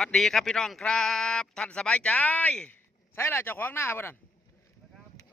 วัสดีครับพี่น้องครับท่านสบายใจใช่ละเจ้าของหน้าพ่นั่น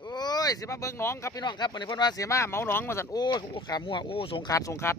โอ้ยสิมาเบิ่งหน้องครับพี่น้องครับวันนี้พ่นว่าสีมาเหมาหน้องมาสั่นโอ้ยโอ้ขามัวโอ้สงขาดสงขาด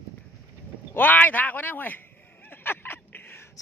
ว้ายถากไว้นะเว้ย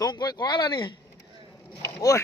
ส่งก้อยก้อยแล้วนี่โอ้ย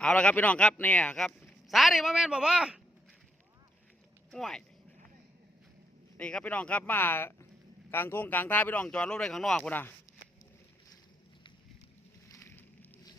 เอาละครับพี่น้องครับเนี่ยครับ สาดิมาแม่นบ่พ่อห่วยนี่ครับพี่น้องครับมากลางทุ่งกลางท่าพี่น้องจอดรถไว้ข้างนอกพุ่นนะ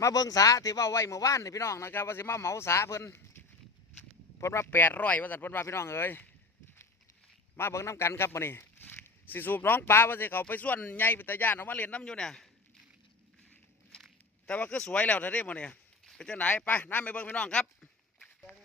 มาเบิ่งสาที่ว่าไว้เมื่อวานนี่พี่น้องนะครับว่าสิมาเหมาสาเพิ่นเพิ่นว่าแปดร้อยว่าสัตว์เพิ่นว่าพี่น้องเอ้ยมาเบิ่งน้ำกันครับมื้อนี้สิสูบน้องปลาว่าสิเขาไปส่วนใหญ่ปิตายานออกมาเล่นน้ำอยู่เนี่ยแต่ว่าคือสวยแล้วท่าเด้มื้อนี้เป็นจังไหนไปน้ำไปเบิ่งพี่น้องครับ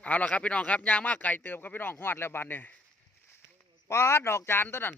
เอาละครับพี่น้องครับยางมาไก่เติมครับพี่น้องฮอดแล้วบัดเนี่ยปาดดอกจานตัวนั้น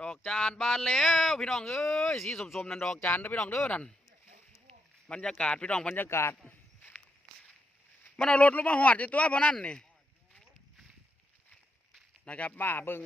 ดอกจานบานแล้วพี่น้องเอ้ยสีสมๆนั่นดอกจานเด้อพี่น้องเด้อนั่น บรรยากาศพี่น้องบรรยากาศ มันเอารถลงมาหอดอยู่ตัวเพราะนั่นนี่นะครับ มาเบิง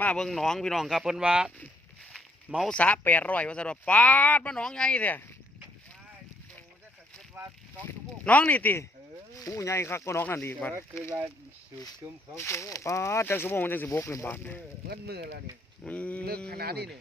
มาเบิงหนองพี่น้องครับเพิ่นว่าเหมาสาแปดร้อยว่าสะดอกปาดมาหนองใหญ่เถอะน้องนี่ติเอออู้ใหญ่คักก็น้องนั่นดีบัดก็คือว่าสูบชมสองชั่วโมงปาดจังสมองจังสิบกเลยบาทนี่เงินมือแล้วนี่อืมเลิกขนาดนี้นี่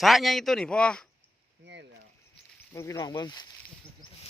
สาใหญ่ตัวนี่พอง่ายแล้ว เบิ่งพี่น้องเบิ่ง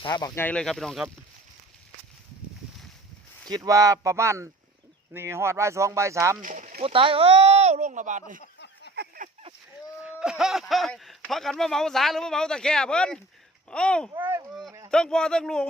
สาบักใหญ่เลยครับพี่น้องครับ คิดว่าประมาณนี่หอดใบายสองใบายสามโอ้ตายโอ้ลงระบาดนี่พักกันว่าเมาสาหรือว่าเมาตะแคร่เพิ่นโอ้ทั้งพ่อทั้งลูก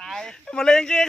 ตายมาเลงจริง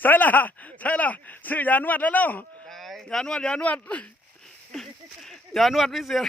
ใช่ละใช่ละซื้อยานวดแล้วเร็วตายยานวดยานวด อย่านวดพิเศษ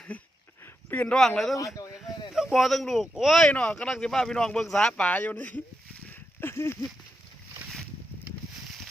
ปีนร่องเลยทั้งโดนยังไงเลยทั้งพอทั้งลูกโอ้ยเนาะกำลังสิบ้าพี่น้องเบิ่งสาป่าอยู่นี่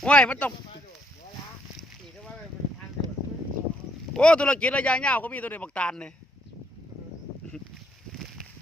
ว้ยมันต้องขี่เข้ามาเป็นทางโดดโอ้ธุรกิจระยะยาวเขามีตัวนี้บักตาลเนี่ย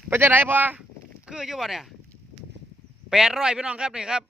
ไปจะไหนพอคืออยู่บ่เนี่ยแปดร้อยพี่น้องครับนี่ครับ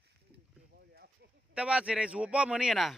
แต่ว่าสิได้สูบบ่มื้อนี้น่ะ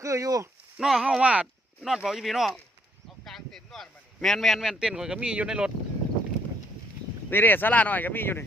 คืออยู่ นอเฮาว่านอนเฝ้าอยู่พี่น้องเอากลางเต็นท์นอนมานี่แมนแมนแมนเต้นข่อยก็มีอยู่ในรถนี่เด้สาราหน่อยก็มีอยู่นี่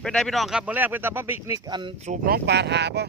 เป็นไดพี่น้องครับเมื่อแรกเป็นตาบักปิกนิกอันสูบน้องปลาถาป่ะ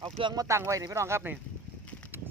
เอาเครื่องมาตั้งไว้นี่พี่น้องครับนี่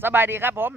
สบายดีครับผม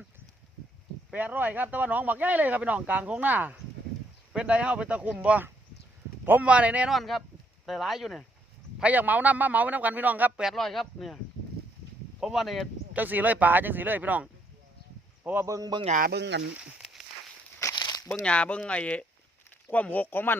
แปดร้อยครับแต่ว่าน้องบักใหญ่เลยครับพี่น้องกลางโค้งหน้า เป็นไดเฮาเป็นตะคุ่มบ่ผมว่าได้แน่นอนครับ แต่หลายอยู่เนี่ยใครอยากเหมาน้ำมาเหมาไปน้ำกันพี่น้องครับแปดร้อยครับเนี่ยผมว่าเนี่ยจังสีเลยป่าจังสีเลยพี่น้อง เพราะว่าเบิ้งเบิ้งหญ้าเบิ้งอันเบิ้งหญ้าเบิ้งไอ้ความหกของมัน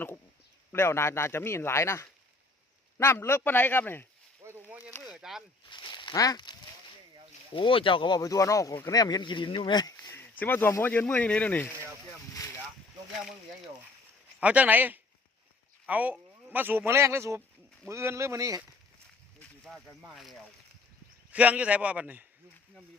แล้วน่าน่าจะมีหลายนะน้ำเลิกปานไหนครับนี่โอ้ยถุงมือเย็นมือจานฮะโอ้ยเจ้าก็บอกไปทั่วเนอกก็แนมเห็นขี้ดินอยู่ไหมสิมาตัวหมอยืนมืออย่างนี้เดี๋ยวนี้เดี๋ยวเพี้ยมมีละลงเพี้ยมมึงมียังอยู่เอาจากไหน เอามาสูบมือแรงหรือสูบมืออื่นหรือมือนี้นี่สิพากันมาแล้วเครื่องอยู่ใส่บ่บัดนี่อยุบน้ำมี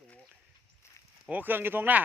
โอโอ้เครื่องอยู่ตรงหน้า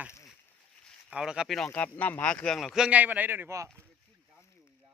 เอาละครับพี่น้องครับน้ำหาเครื่องแล้วเครื่องใหญ่ปานไหนเดี๋ยวนี้พ่อเป็นขึ้นสามนิ้วนี่ละ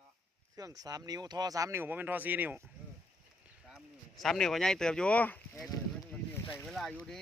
เครื่องสามนิ้วท่อสามนิ้วผมเป็นท่อสี่นิ้วสามนิ้วสามนิ้วก็ใหญ่เติบอยู่เอ้ยมันนิ้วใส่เวลาอยู่ดี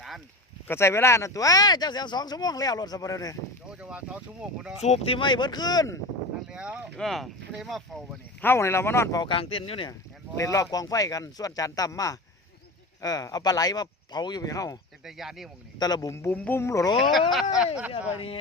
จานก็ใส่เวลาน่ะตัวเอ้ยเจ้าเสียสองชั่วโมงแล้วรถสมบูรณ์เนี่ยโจจะว่าสองชั่วโมงพุ่นเนาะสูบที่ไม่เบิดขึ้นนั่นแล้วเออไม่ได้มาเฝ้าบ่นี่เฮานี่เรามานอนเฝ้ากลางเต็นท์อยู่เนี่ยแม่นบ่เล่นรอบกองไฟกันส่วนจานต่ำมา เออเอาปลาไหลมาเผาอยู่พี่เฮาเป็นตายานนี่มึงนี่แต่ละบุ่มบุ่มบุ่มโหลดโอ้ยเสียไปนี่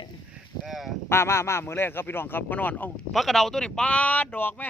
เออมามามามือแรกครับพี่น้องครับมานอนเอ้าพักกระเดาตัวนี้ปาดดอกไหม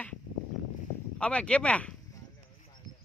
เอาไหมเก็บไหม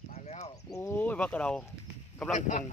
มาแล้วโอ้ยพักกระเดากำลังปรุง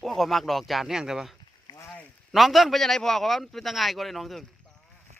พวกเขามักดอกจานแห้งแต่ว่าไม่น้องเทิงเป็นยังไงพอเขาว่ามันเป็นตะง่ายกว่าเลยน้องเทิง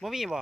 บ่มีบ่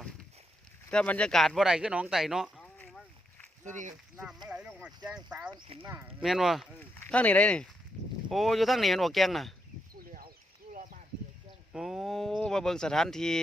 แต่บรรยากาศบ่ได้คือน้องไต่เนาะเอามัน สุดีน้ำมันไหลลงมาแจ้งปลามันขึ้นหน้าแม่นบ่ทางนี้ได้นี่โอ้อยู่ทางนี้มันบ่แกงน่ะผู้เลี้ยวผู้รอบ้านผู้เลี้ยวแจ้งโอ้มาเบิ่งสถานที่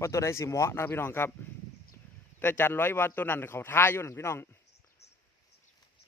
ว่าตัวใดสิเหมาะนะพี่น้องครับ แต่จันร้อยว่าตัวนั้นเขาท่าอยู่นั่นพี่น้อง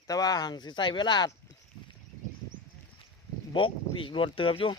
แต่ว่าห่างสิใส่เวลาบกอีกรวนเติบอยู่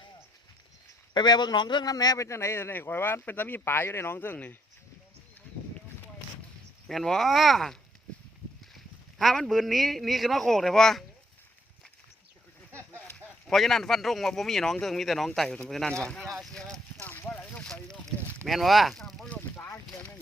ไปแวะเบิ่งหนองเทิงน้ำแหน่เป็นจังไหนจังไหนข่อยว่าเป็นตามีป่าอยู่ในหนองเทิงนี่แม่นบ่ หามันบืนหนี้นี้ขึ้นมาโคกแต่พอเพราะฉะนั้นฟันธงว่าบ่มีหน้องเทิงมีแต่หน้องไต่เพราะฉะนั้นว่ามีอาเซียน้ำว่าไหลลงไปเนาะแม่นบ่ว่าน้ำว่าลงตาเขียนนั่น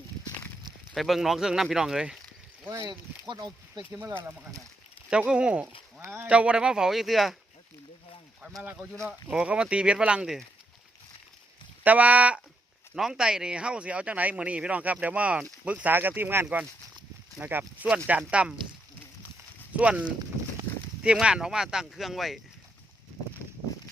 ไปเบิ่งหน้องเทิงน้ำพี่น้องเอ้ยเว้ยคนเอาไปกินมาแล้วละมั้งกันน่ะเจ้าก็ฮู้ว้ายเจ้าบ่ได้มาเฝ้าอีกเทื่อมากินด้วยพลังข่อยมาลาเขาอยู่เนาะโอ้เขามาตีเบ็ดฝรั่งติแต่ว่าน้องไต่นี่เฮาสิเอาจังไหนมื้อนี้พี่น้องครับเดี๋ยวมาปรึกษากับทีมงานก่อนนะครับ ส่วนจานตั้ม ส่วนทีมงานออกมาตั้งเครื่องไว้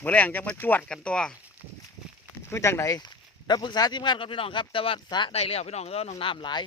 เมื้อแรงจะมาจวดกันตัวคือจังไหนเดี๋ยวปรึกษาทีมงานก่อนพี่น้องครับ แต่ว่าสะได้แล้วพี่น้องแล้วน้องน้ำหลาย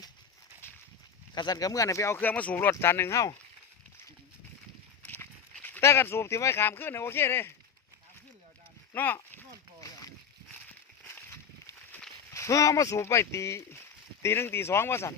กระสันกับเมื่อนี่ไปเอาเครื่องมาสูบรถจานหนึ่งเฮ้าแต่กันสูบที่ไว้ขามขึ้นเนี่ยโอเคเลยน้ำขึ้นแล้วดันเนาะนอนพอแล้วเพื่อามาสูบไปตีตีหนึ่งตีสองว่าสัน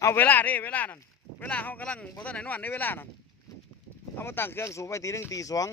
เอาเวลาเด้เวลานั่นเวลาเขากำลังบนต้นไหนนอนในเวลานั่นเอามาตั้งเครื่องสูบไปตีหนึ่งตีสอง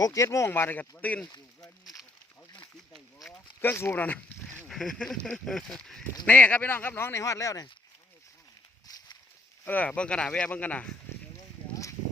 หกเจ็ดโมงบาดนี้ก็ตื่นเครื่องสูบนั่นน่ะนี่ครับพี่น้องครับน้องในฮอดแล้วเนี่ยเออเบิ่งกันหนาแวะเบิ่งกันหนา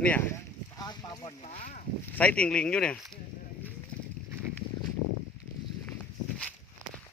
เนี่ยใส่ติ่งลิงอยู่เนี่ย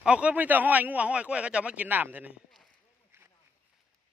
เอาก็ไม่ต้องห้อยงัวห้อยกล้วยเขาจะมากินน้ำท่านี่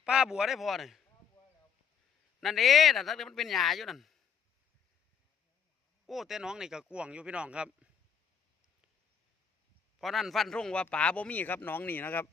ป้าบัวได้พอเนี่ยนั่นเด้แต่ทั้งนี้มันเป็นหญ้าอยู่นั่น โอ้แต่น้องนี่ก็กวางอยู่พี่น้องครับ เพราะนั่นฟันทุ่งว่าป่าบ่มีครับน้องนี่นะครับ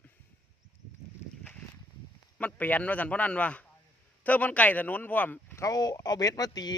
มันเปลี่ยนว่าสันเพราะนั่นว่า เธอมันไก่ถนนพร้อม เขาเอาเบ็ดมาตี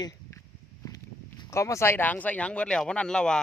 เขามาใส่ด่างใส่หยังเบิดแล้วเพราะนั่นละว่า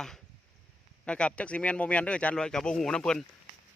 นะครับจักสีเมนโมเมนเด้อจานลอยกับโบหูน้ำเพลิน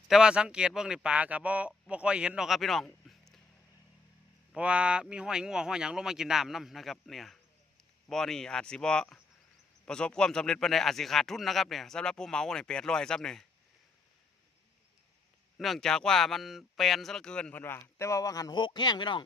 แต่ว่าสังเกตเบิ่งในป่ากับบ่บ่ค่อยเห็นดอกครับพี่น้อง เพราะว่ามีห้อยงัวห้อยหยังลงมากินน้ำน้ำนะครับเนี่ยบ่อนี่อาจสิบ่อประสบความสำเร็จปานใดอาจสิขาดทุนนะครับเนี่ยสำหรับผู้เหมาเนี่ยแปดร้อยซ้ำเนี่ยเนื่องจากว่ามันแปลนซะเหลือเกินเพิ่นว่า แต่ว่าวังหันหกแห้งพี่น้อง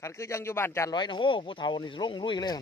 คันคือยังอยู่บ้านจานร้อยนะโหผู้เฒ่านี่ลงลุยเลย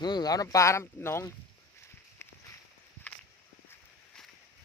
เออเอาน้ำปลาน้ำหนอง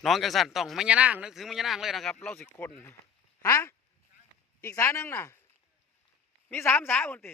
น้องจังสันต้องมันยานางนึกถึงมันยานางเลยนะครับ เราสิคนฮะอีกสาหนึ่งน่ะ มีสามสาคนติ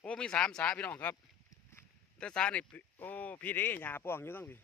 โอ้มีสามสาพี่น้องครับ แต่สานี่โอ้พี่เด้หยาป้องอยู่ตั้งพี่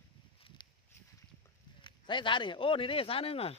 ใส่สานี่โอ้นี่เด้สาหนึ่งอะ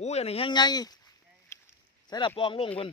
อู้ยอันนี้แห้งใหญ่ใส่ละปองลงเพิ่น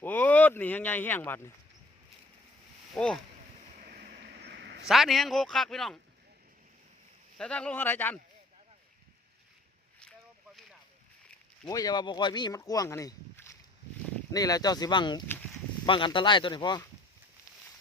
โอ้นี่แห้งใหญ่แห้งบาดนี่โอ้สานี่แห้งโคกคักพี่น้องแต่ทางลงเท่าไรจัน โอ้ยอย่าว่าบ่คอยมีมันกว้างอันนี้นี่แหละเจ้าสิบังบังอันตรายตัวนี้พอ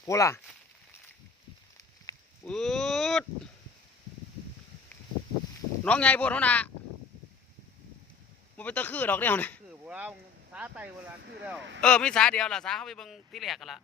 พูล่ะอืดน้องใหญ่โพดหัวหน้ามันเป็นตะคือดอกเดียวนี่คือบัวเอาสาไตเวลาคือแล้วเออมีสาเดียวล่ะสาเข้าไปเบิ่งที่แรกกันละ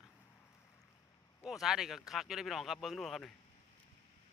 โอ้สาเด็กก็คักอยู่เลยพี่น้องครับเบิ่งดูครับนี่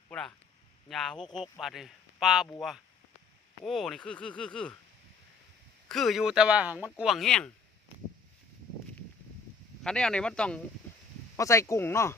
พูดนะหญ้าหกหกบาทนี่ปลาบัว โอ้นี่คือคือคือคือ คืออยู่แต่ว่าหางมันกว้างแห้งคันนี้นี่มันต้องมาใส่กุ้งเนาะ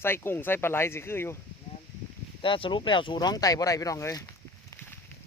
ใส่กุ้งใส่ปลาไหลสิคืออยู่ แต่สรุปแล้วสู่น้องไตบ่ได้พี่น้องเลย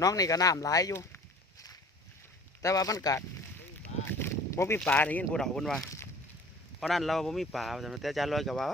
น้องนี่ก็น้ำหลายอยู่ แต่ว่ามันกัดบ่มีปลาได้ยินผู้เฒ่าเพิ่นว่า เพราะนั้นเราบ่มีปลาว่าแต่อาจารย์ลอยก็ว่า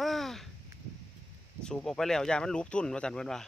สูบออกไปแล้วยามันรูปทุ่นว่าซั่นเพิ่นว่า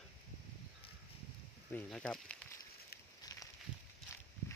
นี่นะครับ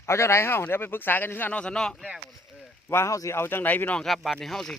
เอาจังไดเฮาเดี๋ยวไปปรึกษากันอยู่เฮือนเนาะซั่นเนาะแรงหมดเออว่าเฮาสิเอาจังไดพี่น้องครับบัดนี้เฮาสิ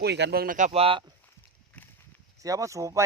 คุยกันเบิ่งนะครับว่า เสียมาสูบไป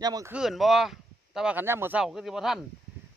ยามมื้อคืนบ่แต่ว่าคันยามมื้อเช้าคือสิบ่ทัน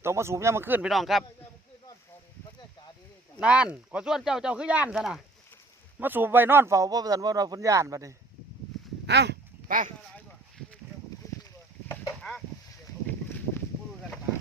ต้องมาสูบยามมื้อคืนพี่น้องครับบรรยากาศดีเลยจ้ะนั่นขอส่วนเจ้าเจ้าคือย่านซะนะมาสูบไว้นอนเฝ้าบ่สันว่าเราเพิ่นย่านบัดนี้เอ้าไป ผู้รู้กันปลา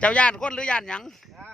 เจ้าย่านคนหรือย่านหยังฮะ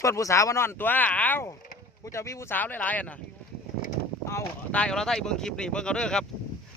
ส่วนผู้สาวมานอนตัวเอ้าผู้เจ้ามีผู้สาวหลายๆอะนะเอาได้เอาละไทยเบิ่งคลิปนี่เบิ่งเอาเด้อครับ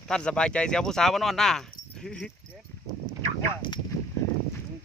ท่านสบายใจเสียผู้สาวมานอนหน้า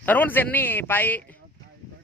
ถนนเส้นนี้ไป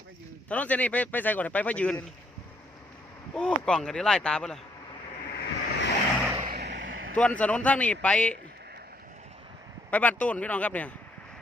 ไปยืนถนนเส้นนี้ไปไปใส่ก่อนไปพะยืนโอ้กล่องก็ได้ไล่ตาไปเลยส่วนถนนทางนี้ไป ไปบ้านต้นพี่น้องครับเนี่ย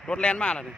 รถแลนมาแล้วนี่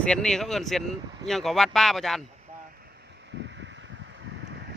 เส้นนี่เขาเอิ้นเส้นยังกับวัดป้าประจัน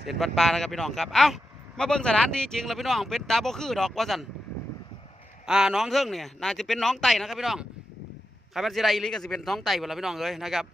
เส้นวัดป้านะครับพี่น้องครับ เอ้า มาเบิ่งสถานที่จริงแล้วพี่น้องเป็นตาบ่คือดอกว่าสันอ่าน้องเทิงเนี่ยน่าจะเป็นน้องไต่นะครับพี่น้องใครมันสิได้อีลีก็สิเป็นน้องไต่หมดแล้วพี่น้องเอ้ยนะครับ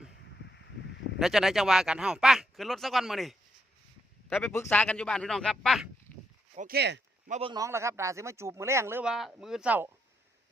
แล้วจะไหนจะว่ากันเฮาป่ะขึ้นรถสักวันมื้อนี้จะไปปรึกษากันอยู่บ้านพี่น้องครับป่ะโอเค มาเบิ่งน้องแล้วครับด่าสิมาจูบมือแรงหรือว่ามืออื่นเศร้า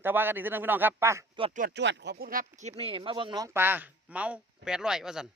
แต่ว่ากันอีกทีนึงพี่น้องครับไป่ะจวดจวดจวดขอบคุณครับ คลิปนี้มาเบิ่งน้องปลาเมาแปดร้อยว่าสัน